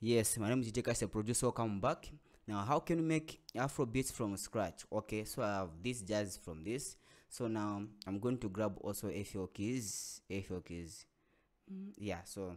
Yes, my name is as a producer. Welcome back. Now, how can you make Afro beats from scratch? Okay, so I have this jazz from this. So now I'm going to grab also FL keys. FL keys. Mm, Yeah, so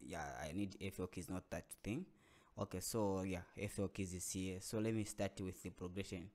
yeah, I need FL keys, not that thing. Okay, so yeah, FL keys is here. So let me start with the progression.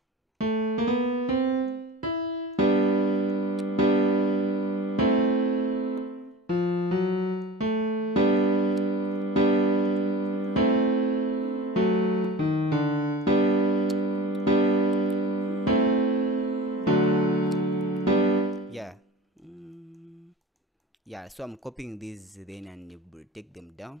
Yeah so i'm copying these then and take them down.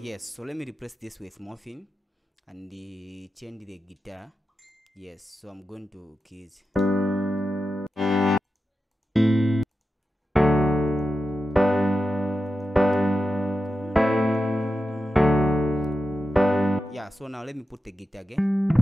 Yes so let me replace this with morphine and uh, change the guitar. Yes so i'm going to keys yeah so now let me put the guitar again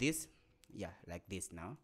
this yeah like this now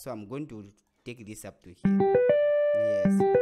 so I'm going to take this up to here. Yes.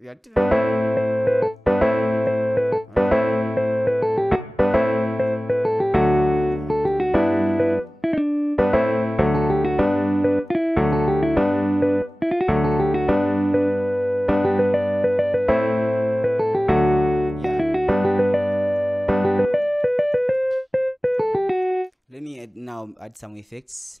Add some effects.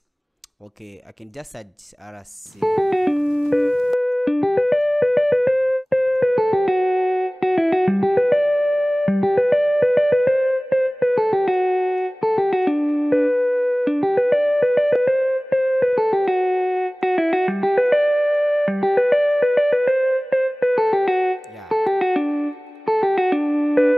Okay, I can just add RC.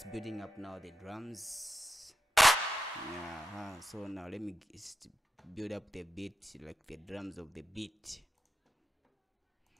just building up now the drums yeah uh so now let me just build up the beat like the drums of the beat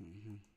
mm -hmm.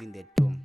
Even the tone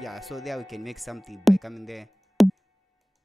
yeah so there we can make something by coming there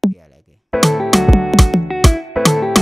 yeah like it.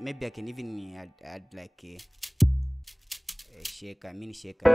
Maybe i can even add, add like a, a shaker mini shaker.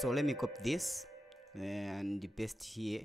So let me copy this and paste here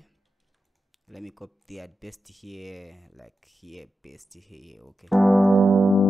let me copy the and paste here like here paste here okay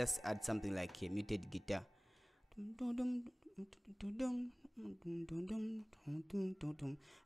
just add something like a muted guitar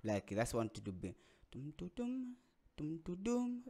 like that's one to do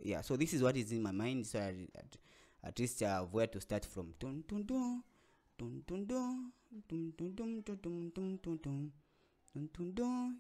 yeah so this is what is in my mind so I, at, at least I have where to start from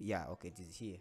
yeah okay this is here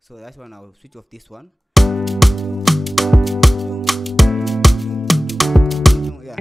so that's one i'll switch off this one yeah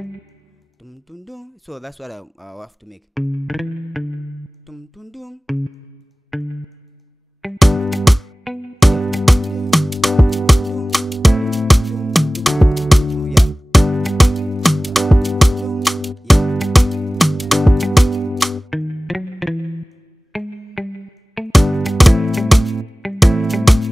Dum, dum. so that's what I, I have to make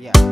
Yeah.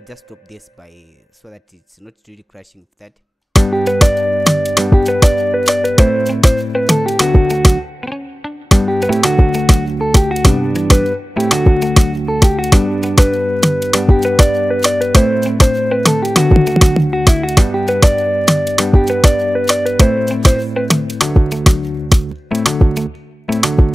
Just stop this by so that it's not really crashing with that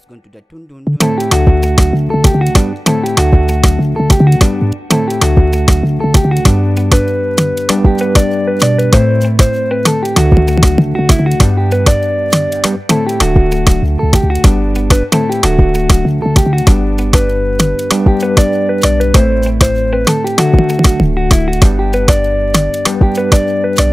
just going to the tun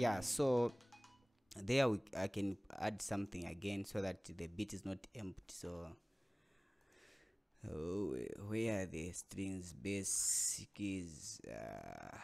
yeah so there we, i can add something again so that the beat is not empty. So oh, where are the strings? Bass keys uh,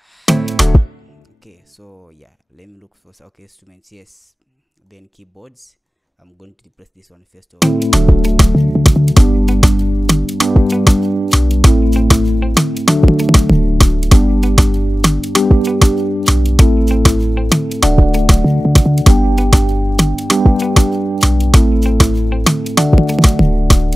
okay so yeah let me look for okay instruments yes. Then keyboards. I'm going to replace this one first of all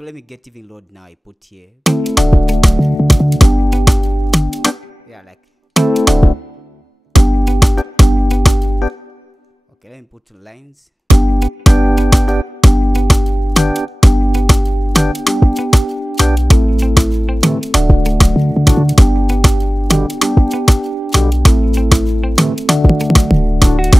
so let me get even load now i put here. Yeah like. Okay let me put lines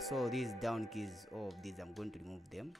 so these down keys all of these i'm going to remove them.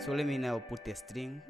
So let me now put a string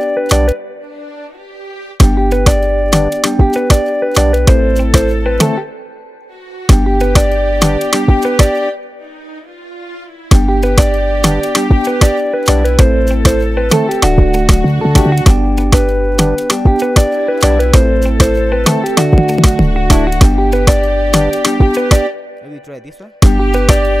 dentro de ti,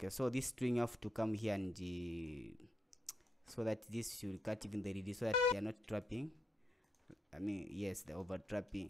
okay so this string have to come here and uh, so that this should cut even the read so that they are not trapping. I mean yes the over trapping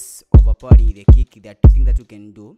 bass overpowering the kick there are two things that you can do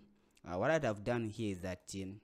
uh, what i'd have done here is that um,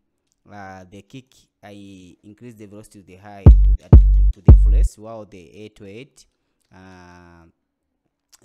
uh, the kick i increase the velocity to the high to, the- to, the fullest while the 808 uh,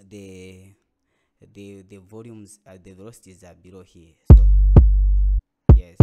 the the the volumes uh, the velocities are below here so yes.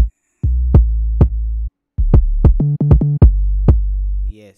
Yes.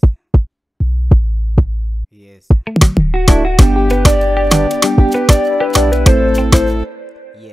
Yes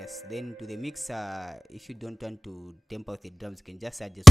yes then to the mixer if you don't want to temper the drums you can just adjust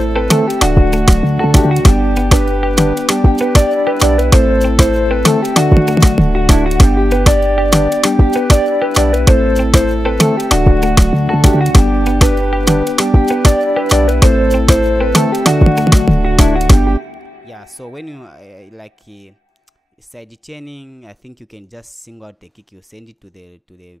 side chaining i think you can just single out the kick you send it to the to the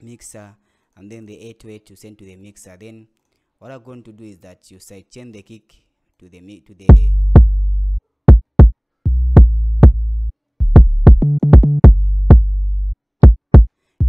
mixer and then the 808 you send to the mixer. Then what i'm going to do is that you side chain the kick to the to the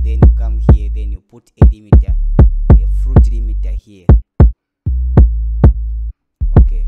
then you come here then you put a limiter a fruit limiter here. Okay.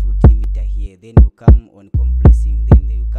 Fruit limiter here. Then you come on you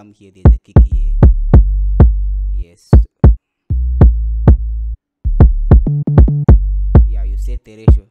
come here there's a kick here. Yes. Yeah you set the ratio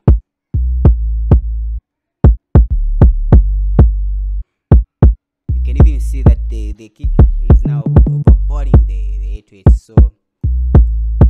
you can even see that the the kick is now overpowering the the 8 so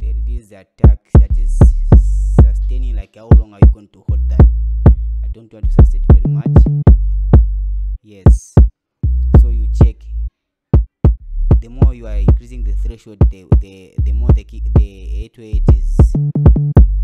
they reduce the attack that is sustaining like how long are you going to hold that? I don't want to sustain the more you are increasing the threshold the the, the more the the 828 is,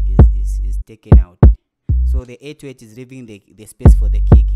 is is is taken out. So the 828 is leaving the, the space for the kick